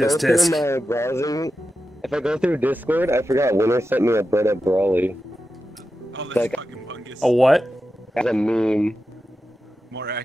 I Tisk, go tisk. through my browsing, if I go through Discord, I forgot Winner sent me a bread at Brawly Oh, that's Like- fucking bungus. A what? as a meme. Morak.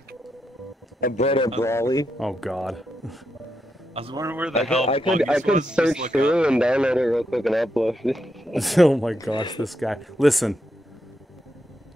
A bread at Brawly. Oh God. I was wondering where the I hell could, I could, bungus I could search through up. and download it real quick and upload it. oh my gosh, this guy. Listen.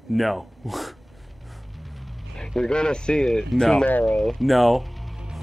No. You're gonna see it No. tomorrow. No.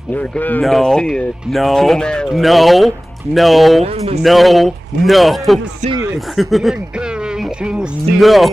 You're going No. to see it No. No. No. No. No. going to see it. You're going to see No.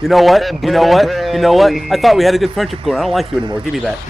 You know what? You know what? You know what? I thought we had a good friendship going. I don't like you anymore. Give me that.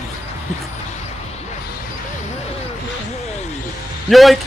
Yoink!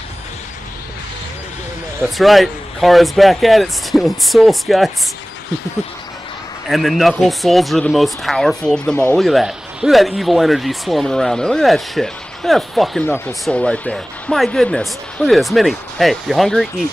That's right. Chara's back at it, stealing souls, guys. and the Knuckle Souls are the most powerful of them all. Look at that. Look at that evil energy swarming around there. Look at that shit. Look at that fucking Knuckle Soul right there. My goodness. Look at this, Minnie. Hey, you hungry? Eat.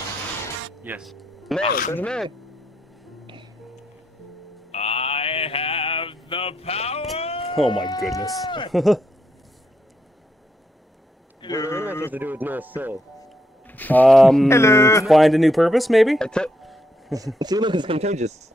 Yes. No, there's no. I have the power. Oh my goodness. What does to do with no soul? um, find a new purpose, maybe? I. See, look, it's contagious.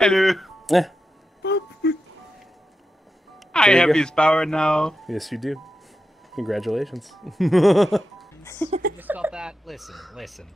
Hello. Eh, I have go. his power now. yes, you do. Congratulations. Just that. Listen, listen.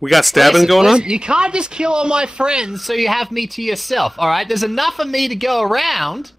We got stabbing Listen, going listen, on? You can't just kill all my friends so you have me to yourself, alright? There's enough of me to go around.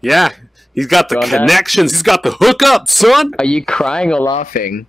Yeah, he's got the Got that? connections. He's got the hookup, son. Are you crying or laughing?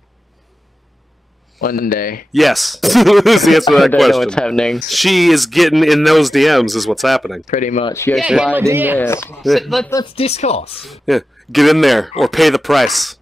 One day. Yes, is the answer to I that don't know what's happening. She is getting in those DMs. Is what's happening. Pretty much. You're Yeah, get slide in there. So, let, let's discourse. Yeah, get in there or pay the price.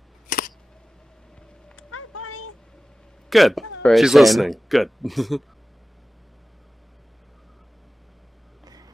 Good. Very She's sane. listening. Good.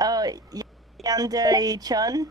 Uh, oh, y- Yandere Chun.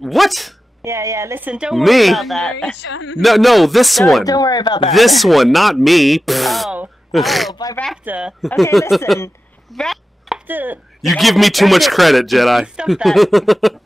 what? Yeah, yeah. Listen, don't Me? worry about that. No, no, this Don't, one. don't worry about that. This one, not me. Oh, oh, by Raptor. Okay, listen. Raptor. You give me too much credit, Jedi. Stop that.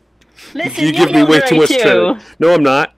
Listen, you you're give me way too much too. credit. No, I'm not.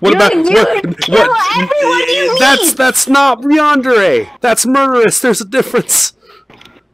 What You- about you what? kill what everyone you that's that's not Yandere. That's murderous. There's a difference.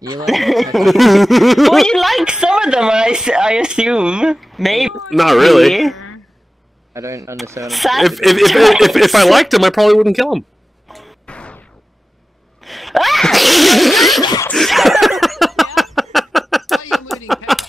You like Well, you like some of them, I, I assume. Maybe. Not really. I don't understand. Sad- If if, if, if, if I liked him, I probably wouldn't kill him. Why are you looting Patch?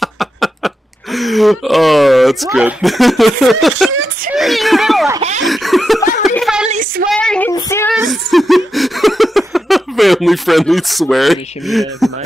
Oh, that's good. you two little hack! Family friendly swearing ensues! Family friendly swearing. You should be better than mine.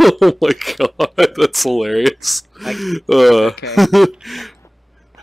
oh my god, that's hilarious. I- Uh, Okay.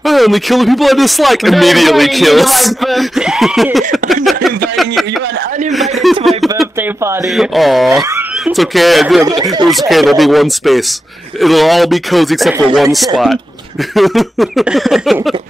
I only kill the people I dislike. Immediately I'm kills. My birthday. I'm not inviting you. You are uninvited to my birthday party. Aw, it's okay. It was okay. There'll be one space. It'll all be cozy except for one spot.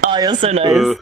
Oh, you're so nice.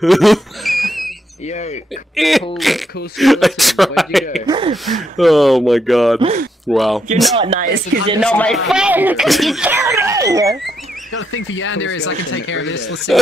Yo, cool, cool skeleton. Where'd you go? oh my god! Wow. You're not nice because you're not my friend because you killed me. Got a thing for Yander is I can take care of this. Let's see. I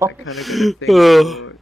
kind of got a thing for...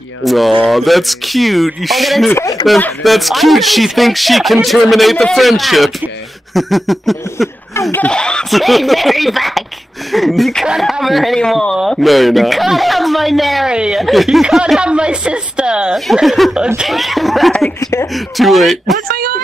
Yeah. Aw, that's cute. You I'm gonna should- take that- back- that's I'm cute. gonna She take thinks she back- can I'm gonna terminate the take friendship. Okay. I'm gonna take Mary back. You can't have her anymore. No, you're not. You can't have my Mary. You can't have my sister. I'm taking back. Too late. What's going on?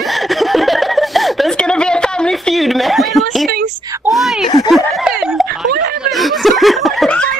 There's gonna be a family feud, Mary. Wait, what's things? Why? What happened? What happened?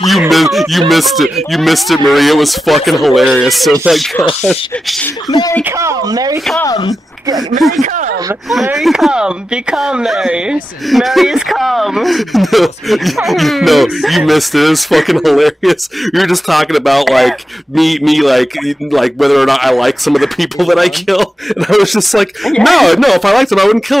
You mi- you oh, missed it. You missed it, Maria. It was fucking hilarious. Oh my god. Mary, come. Mary, come. Mary, come. Mary, come. Be calm, Mary. Mary is calm. No, you, no, you missed it. It was fucking hilarious. You were just talking about like me, me, like, like whether or not I like some of the people that I uh-huh. kill, and I was just like, no, no. If I liked them, I wouldn't kill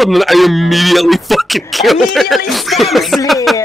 them. And I immediately fucking killed them. Immediately stabs me.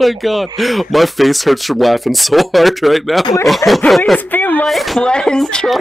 I said, oh my god, my face hurts from laughing so hard right now. Please be my friend, John.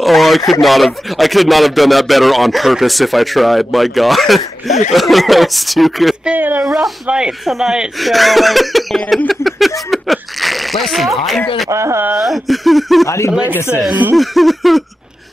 Oh, I could not have. I could not have done that better on purpose if I tried. My God, that was too good. It's been a rough night tonight, Joe. Listen, I'm gonna. Uh I need huh. Listen.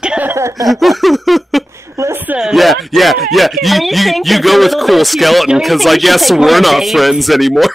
Listen. Yeah, yeah, yeah. You you you, you go with cool skeleton because I guess we're not friends anymore.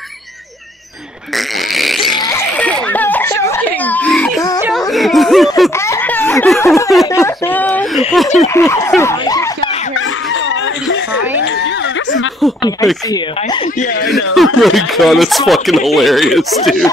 I see you. Yeah, I know. Oh my God, that's fucking hilarious, dude.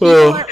Oh.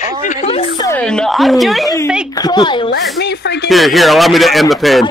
Listen, I'm doing a fake cry. Let me forgive Here, here, allow me to end the pain.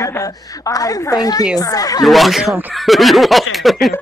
All right, thank you. You're welcome. You're welcome.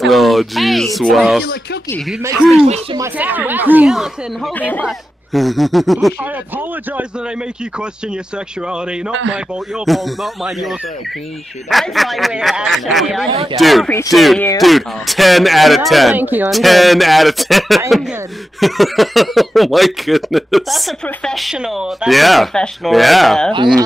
Oh, jeez, hey, wow. Cookie. Who makes me question myself? Skeleton, holy fuck. I apologize that I make you question your sexuality. Not my fault, your fault, not mine, your fault. I'm fine with it, actually. I don't Dude, appreciate dude, you. dude, 10 out of No, 10. thank you, I'm 10 out of 10. I'm good. oh my goodness. That's a professional. That's Yeah. a professional. Yeah. Right I, I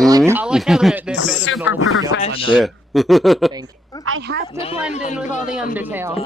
like, I like how mm-hmm. they're, they're Super all the girls I know. professional. Yeah. I have to blend in with all the Undertale.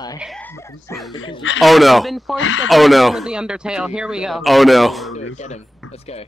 oh I've no. been forced to Oh, no. with the Undertale. Here we go. Oh no. Get him. Let's go.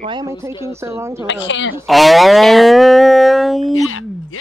Why am I taking so long to load? can't. Oh,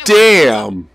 damn.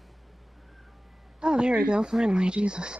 Oh, there we go. Finally, Jesus.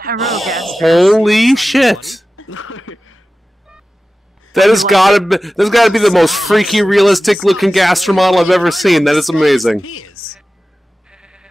Holy shit. That has gotta be, that's gotta be the most freaky, realistic looking Gaster model I've ever seen. That is amazing. Wait,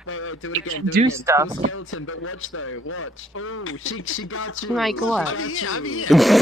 wait, do it again. do it stuff. Skeleton, but watch though. Watch. Oh, she she got you. Like what?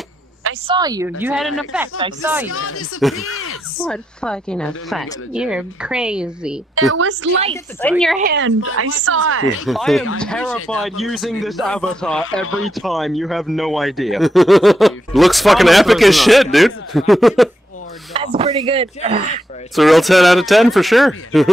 got you. I saw you. You had an effect. I saw you. What fucking effect? You're crazy. There was lights in your hand. I saw it. I am terrified using this avatar every time. You have no idea. Looks fucking epic as shit, dude. That's pretty good. it's a real 10 out of 10 for sure. He,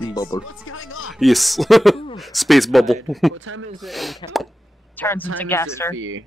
Bubble. What's going on? yes. Space bubble. What time is it? Turns into time is it Gaster.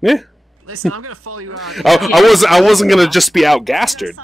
Yeah. Listen, I'm gonna follow you around. I, I was I wasn't gonna just be out gastered,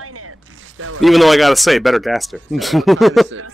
even though I gotta say better gaster. What time is it?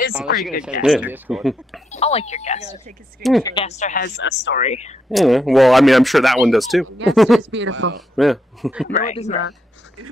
It's Oh, pretty good gonna Gaster. send it. I like your Gaster. Hmm. Your Gaster has a story. Yeah, well, I mean, I'm sure that one does too. Yes, it's beautiful. Yeah. No, it is not.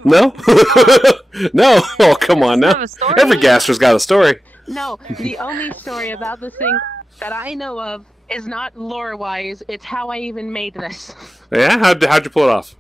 No. no. Oh, come on now. have a story? Every gaster's got a story. No, the only story about this thing that I know of is not lore-wise. It's how I even made this. Yeah. How'd how'd you pull it off?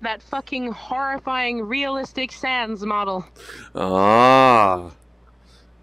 That fucking horrifying realistic Sans model. Ah.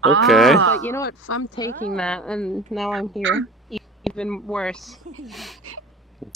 Okay. But you know what? I'm taking that, and now I'm here. E- Even worse.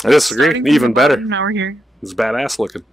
I disagree. Even better. Now we're here. It's badass looking.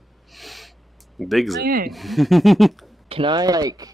Digs it. Can I like?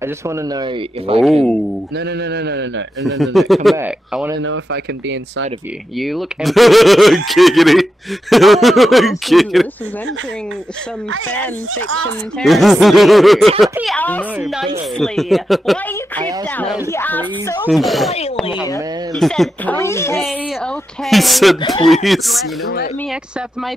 I just want to know if I Oh. can. No, no, no, no, no, no, no, no, no, no, no. Come back. I want to know if I can be inside of you. You look empty. Giggity. This is, this is entering some fan fiction Yes. territory. Happy asked No, nicely. Why are you creeped out? nice, He asked please. so Oh, politely. man. He said, please. Okay, okay. He said, please. Let, You know let me accept my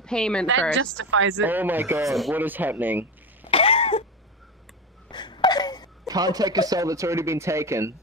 payment That first. justifies it. Oh my god, what is happening? Can't take a soul that's already been taken.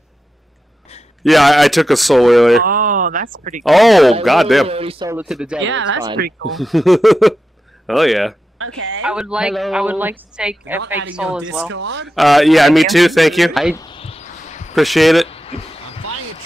Yeah, I, I took a soul earlier. Oh, that's pretty cool. Oh, literally goddamn. already sold it to the devil. yeah, it's that's fine. pretty cool. oh yeah. Okay. I would like. I would like to take a Not fake soul your as well. Uh, yeah, me too. Thank you. I Appreciate it.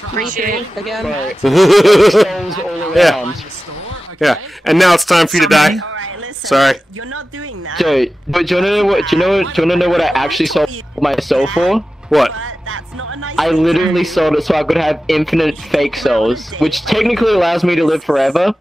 I'm buying a truck. Appreciate it. Again. Right. yeah. Yeah. around. Buying a store. Okay. And now it's time for you to die. Alright. Sorry. You're not doing that. Dude, but do you wanna know what? Do you know? what- Do you wanna know what I actually sold my soul for? What? But that's not a nice I literally sold it so I could have infinite fake souls, which technically allows me to live forever.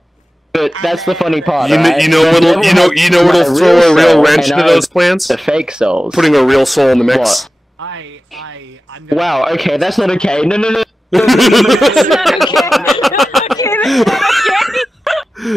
But that's the funny part. You, right? you know The what'll you know you know what'll my throw a real wrench and into those plans? The fake souls. Putting a real soul in the mix. What? I, I, I'm. Wow. Okay, that's not okay. No, no, no. It's not okay.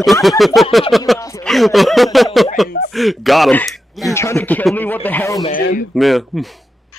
okay, that's not okay. Got him. You're trying to kill me? What the hell, man? Yeah.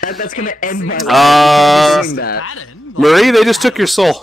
That, that's gonna end my life. Uh, that. Marie, they just took your soul.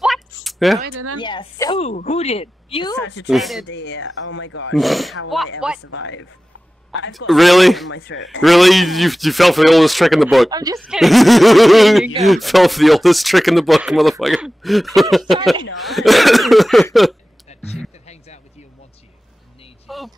what? Yeah. Yes. Who? Who did? You? Such a tragedy. Oh my god. How will I ever survive? I've got Really? on my throat. Really? You, you fell for the oldest trick in the book. I'm just kidding. fell for the oldest trick in the book, motherfucker. I know. that chick that hangs out with you and wants you needs you. Oh.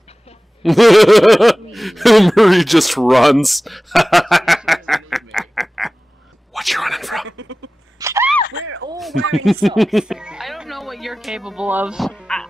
Marie just runs. what you running from? We're all wearing socks. I don't know what you're capable of. I-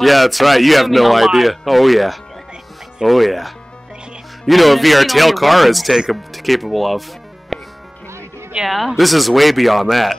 Yeah, that's right. You have no a lot. idea. Oh yeah. Oh yeah. You know what I've seen all VR your Car is take, capable of. Yeah. This is way beyond that.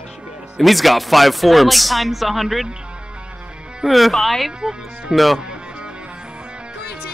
And he's got five Is that, like forms. times a hundred. Eh. Five. No.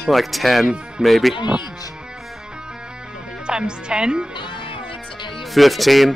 Like ten, maybe. Times ten. Fifteen.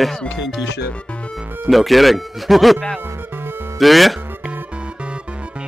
Yeah. Some kinky shit. No kidding. Do you?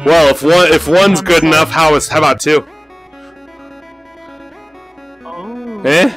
Well, if one if one's good enough, how is how about two? Oh. Eh?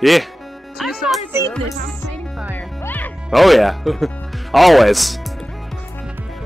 Yeah. I've not seen this. Oh yeah. Always.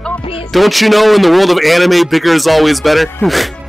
Oh. Don't you know in the world of anime, bigger is always better?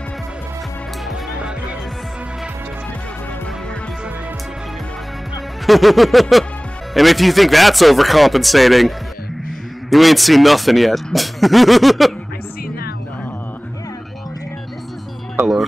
and if you think that's overcompensating, you ain't seen nothing yet. Hello.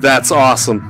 That's awesome.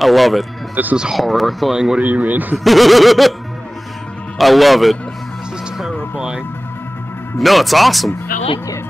I love it. This is horrifying. What do you mean? I love it. this is terrifying. No, it's awesome. I like it.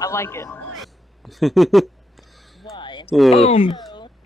I like it. Uh, Boom.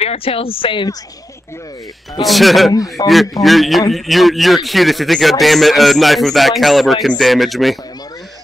VR Tails saved. you're, you're, you're, you're, you're cute if you think a, dam- a knife of that caliber can damage me.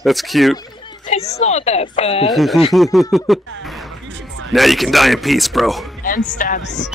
That's cute. It's not that bad. now you can die in peace, bro. and stabs.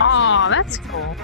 Aw, that's cool.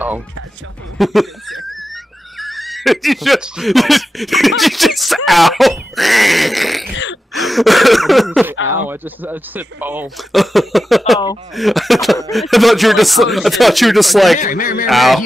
Oh. did you just, did you just, ow? I didn't say ow. I just, I just said oh. Oh. I thought you were just, I thought you were just like, ow.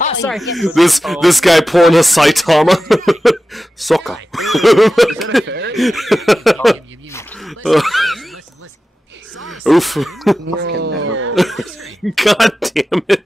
Oh, sorry. this, this guy pulling a Saitama. Sokka. Oof. God damn it.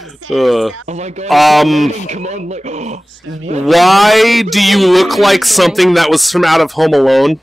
Uh, Oh my god. um, Come on, like. why do you look like something that was from out of Home Alone?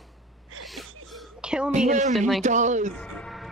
Kill me instantly. does.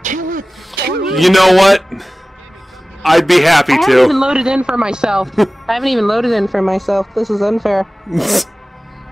Kill it. You know what? I'd be happy I haven't even to. loaded in for myself. I haven't even loaded in for myself. This is unfair.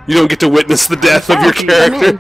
You don't get to witness the death of your character.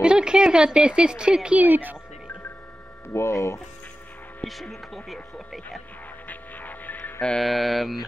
We don't care about this. It's too cute. Whoa. You shouldn't call me at 4 a.m. Um.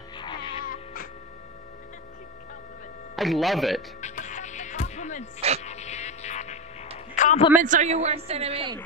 I love it. Compliments are your worst enemy.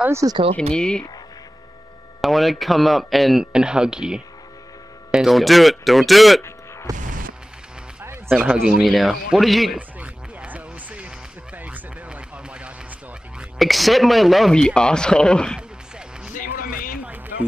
Oh, this is cool. Can you? I want to come up and and hug you. And Don't still- do it. Don't do it. I'm hugging me now. What did you? Accept my love, you asshole.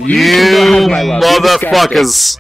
You. You're motherfuckers.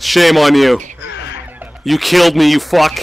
Shame on you. You killed me, you fuck.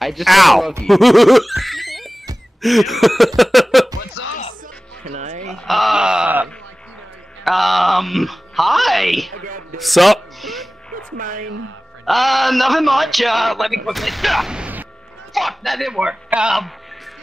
I just Ow. wanna love you. Can I? Uh, um, hi. Sup? It's mine. Uh, nothing much. Uh, let me quickly. Ah! Fuck, that didn't work. Um,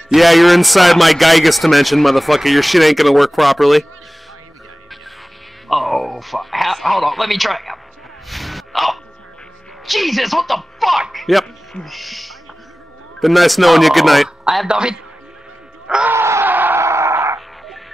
Yeah, you're inside my Gygus dimension, motherfucker. Your shit ain't gonna work properly. oh fuck. Ha- hold on, let me try again. Oh, Jesus, what the fuck? Yep. Been nice knowing you. Good night. I have nothing. Ah!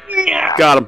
Yeah. Got him.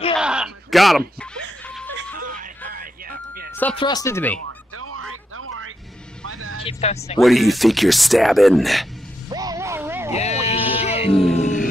Yeah. Got him. Stop thrusting to me. Don't worry. Don't worry. Keep thrusting. What do you think you're stabbing? Mm.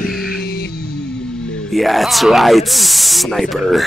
Yeah, that's right, sniper.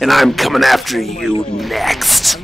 And I'm coming after you next.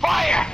Fire!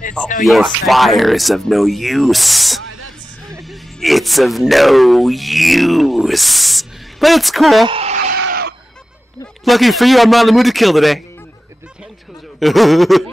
It's Oh, no Your use, fire is of no use. It's of no use. But it's cool. Lucky for you, I'm not in the mood to kill today.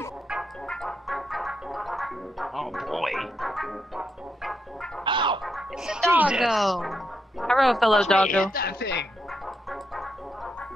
doggo. Hello, fellow doggo. Hit that thing.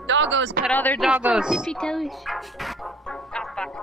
Doggos, pet other doggos. Oh, fuck.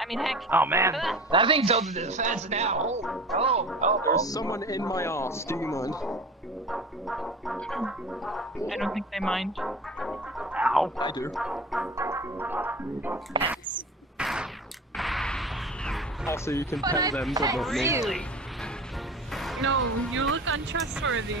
I mean, heck. Oh man, uh. that thing's over the fence now. Oh, oh, oh. There's someone in my ass. Do you mind? I don't think they mind. Ow. I do. Also, you can But pet I them, but not me. really. No, you look untrustworthy.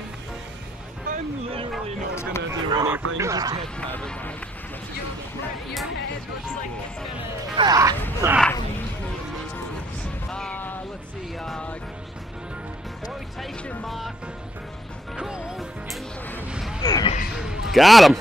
I'm literally not gonna do anything. Just head pat Your head looks like it's gonna. Uh, let's see, uh, quotation mark, cool, Got him.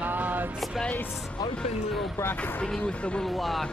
uh, space, open little bracket thingy with the little, uh,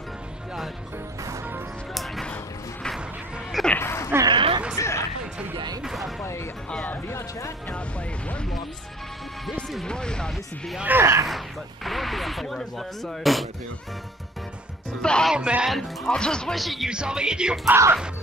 uh, I play two games. I play uh, VR chat and I play Roblox. This is Ro- uh, this is VR, but normally I play Roblox. So. Oh man, I was just wishing you something and you. Ah!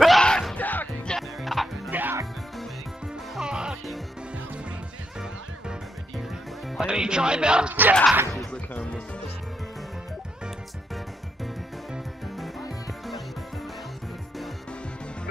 Ah! Ah! That.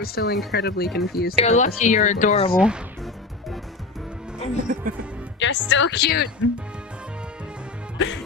I'm still incredibly confused. You're lucky you're whole adorable. You're still cute.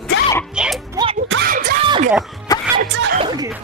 Dad, get one bad dog! Bad dog!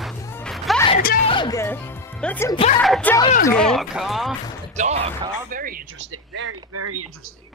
Bad dog! That's a bad dog! Dog, huh? Dog, huh? Very interesting. Very, very interesting.